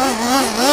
Mm-hmm.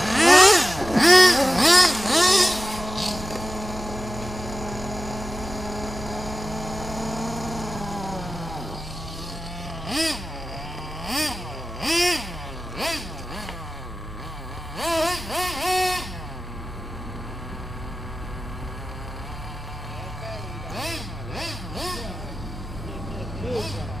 Yeah.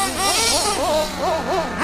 ほうほうほうほう。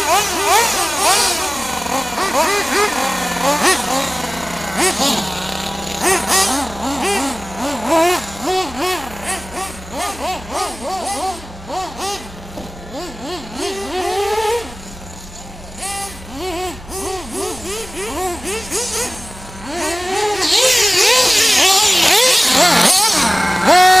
Ah,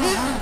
ah,